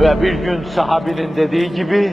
Ve bir gün sahabinin dediği gibi,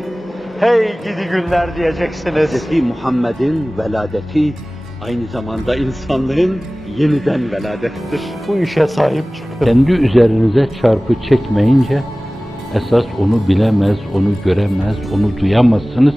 hey gidi günler diyeceksiniz. Hz. Muhammed'in veladeti aynı zamanda insanlığın yeniden veladettir. Bu işe sahip çıkın. Kendi üzerinize çarpı çekmeyince esas onu bilemez, onu göremez, onu duyamazsınız.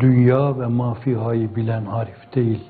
Dünya ve mafihayı bilen arif değil.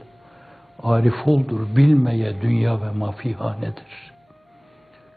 Arif oldur, bilmeye dünya ve mafiha nedir?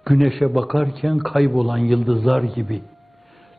Güneşe bakarken kaybolan yıldızlar gibi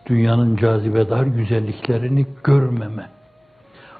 dünyanın cazibedar güzelliklerini görmeme.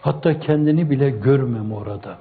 Hatta kendini bile görmem orada.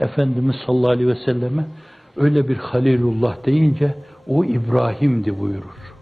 Efendimiz sallallahu aleyhi ve selleme öyle bir Halilullah deyince o İbrahim'di buyurur.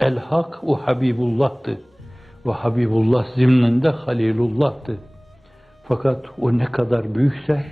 El Hak o Habibullah'tı. Ve Habibullah zimninde Halilullah'tı. Fakat o ne kadar büyükse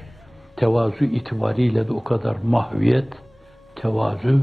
tevazu itibariyle de o kadar mahviyet, tevazu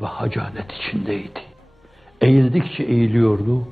ve hacalet içindeydi. Eğildikçe eğiliyordu,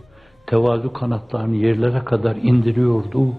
tevazu kanatlarını yerlere kadar indiriyordu.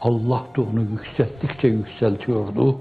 Allah da onu yükselttikçe yükseltiyordu.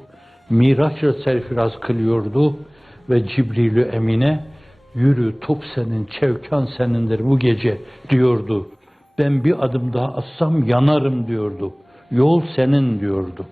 Miraçla serfiraz kılıyordu ve Cibrilü Emine yürü top senin, çevkan senindir bu gece diyordu. Ben bir adım daha atsam yanarım diyordu. Yol senin diyordu.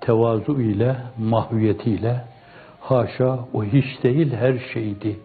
Tevazu ile, mahviyetiyle haşa o hiç değil her şeydi.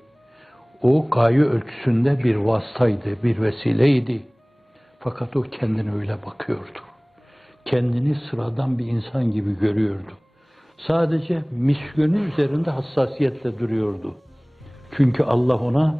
O gaye ölçüsünde bir vasıtaydı, bir vesileydi. Fakat o kendine öyle bakıyordu. Kendini sıradan bir insan gibi görüyordu. Sadece misyonu üzerinde hassasiyetle duruyordu. Çünkü Allah ona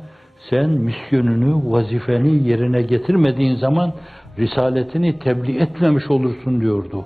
sen misyonunu, vazifeni yerine getirmediğin zaman risaletini tebliğ etmemiş olursun diyordu.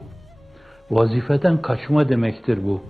Vazifeden kaçma demektir bu.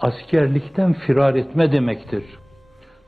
Askerlikten firar etme demektir.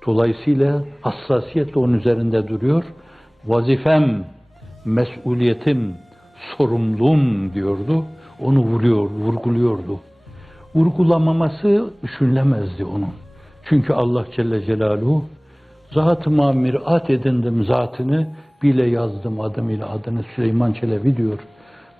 Dolayısıyla hassasiyetle onun üzerinde duruyor. Vazifem, mesuliyetim, sorumluluğum diyordu. Onu vuruyor, vurguluyordu. Vurgulamaması düşünülemezdi onun. Çünkü Allah Celle Celaluhu zatıma mirat edindim zatını bile yazdım adımıyla adını Süleyman Çelebi diyor.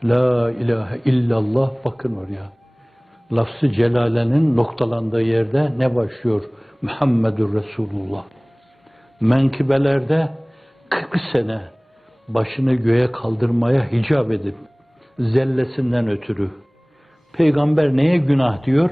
La ilahe illallah bakın oraya Lafzı celalenin noktalandığı yerde ne başlıyor? Muhammedur Resulullah. Menkibelerde 40 sene başını göğe kaldırmaya hicap edip zellesinden ötürü peygamber neye günah diyor?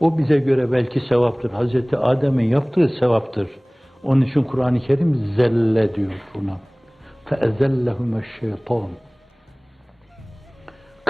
O bize göre belki sevaptır. Hazreti Adem'in yaptığı sevaptır. Onun için Kur'an-ı Kerim zelle diyor buna. فَاَذَلَّهُمَ الشَّيْطَانِ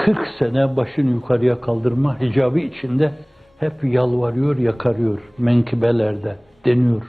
40 sene başını yukarıya kaldırma hicabı içinde hep yalvarıyor, yakarıyor menkibelerde deniyor.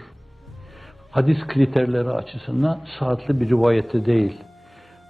Hadis kriterleri açısından saatli bir rivayette değil.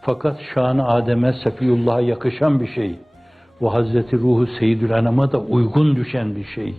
Fakat şanı Adem'e, Sefiyullah'a yakışan bir şey. Bu Hazreti Ruhu Seyyidül Enam'a da uygun düşen bir şey.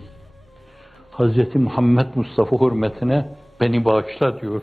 Hazreti Muhammed Mustafa hürmetine beni bağışla diyor.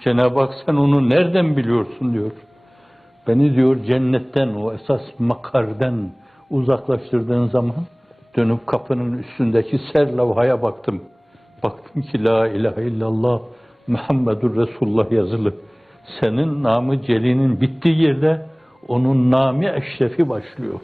Cenab-ı Hak sen onu nereden biliyorsun diyor. Beni diyor cennetten, o esas makarden uzaklaştırdığın zaman dönüp kapının üstündeki ser levhaya baktım. Baktım ki la ilahe illallah Muhammedur Resulullah yazılı. Senin namı celinin bittiği yerde onun nami eşrefi başlıyor.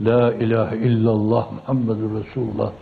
La ilahe illallah Muhammedur Resulullah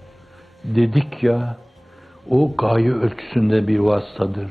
dedik ya o gaye ölçüsünde bir vasıtadır.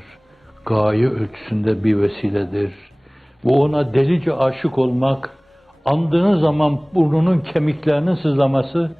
Gaye ölçüsünde bir vesiledir. Bu ona delice aşık olmak, andığın zaman burnunun kemiklerinin sızlaması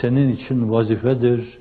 senin için vazifedir,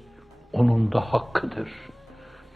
onun da hakkıdır.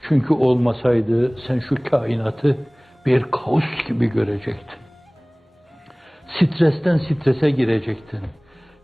Çünkü olmasaydı sen şu kainatı bir kaos gibi görecektin. Stresten strese girecektin.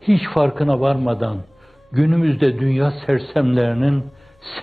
Hiç farkına varmadan günümüzde dünya sersemlerinin,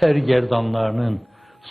sergerdanlarının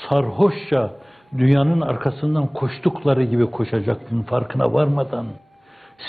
sarhoşça dünyanın arkasından koştukları gibi koşacaktın farkına varmadan.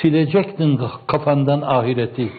Silecektin kafandan ahireti,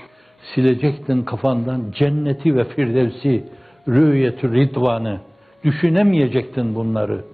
silecektin kafandan cenneti ve firdevsi, rüyetü ridvanı. Düşünemeyecektin bunları.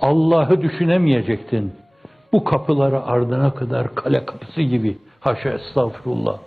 Allah'ı düşünemeyecektin. Bu kapıları ardına kadar kale kapısı gibi, haşa estağfurullah,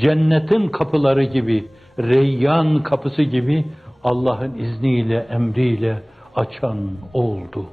cennetin kapıları gibi, reyyan kapısı gibi Allah'ın izniyle, emriyle açan oldu.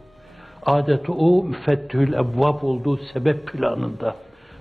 Adeti o müfettihül ebvab olduğu sebep planında.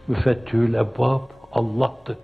Müfettihül ebvab Allah'tı.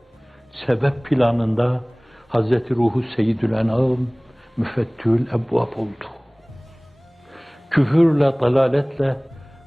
Sebep planında Hazreti Ruhu Seyyidül Enam müfettihül ebvab oldu. küfürle, dalaletle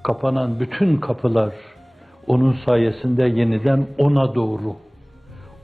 kapanan bütün kapılar onun sayesinde yeniden ona doğru,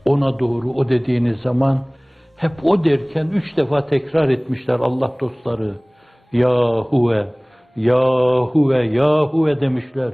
ona doğru o dediğiniz zaman hep o derken üç defa tekrar etmişler Allah dostları. Yahuve, Yahuve, Yahuve demişler.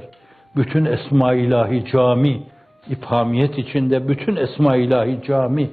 Bütün Esma ilahi cami, İphamiyet içinde bütün Esma ilahi cami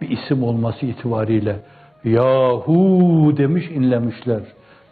bir isim olması itibariyle Yahu demiş inlemişler.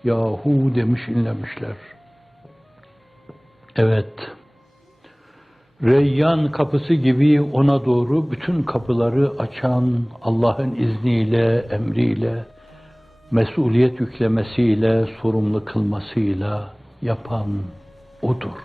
Yahu demiş inlemişler. Evet. Reyyan kapısı gibi ona doğru bütün kapıları açan Allah'ın izniyle, emriyle, mesuliyet yüklemesiyle, sorumlu kılmasıyla yapan odur.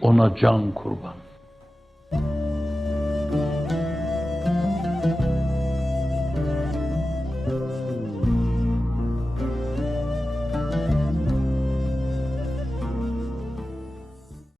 Ona can kurban.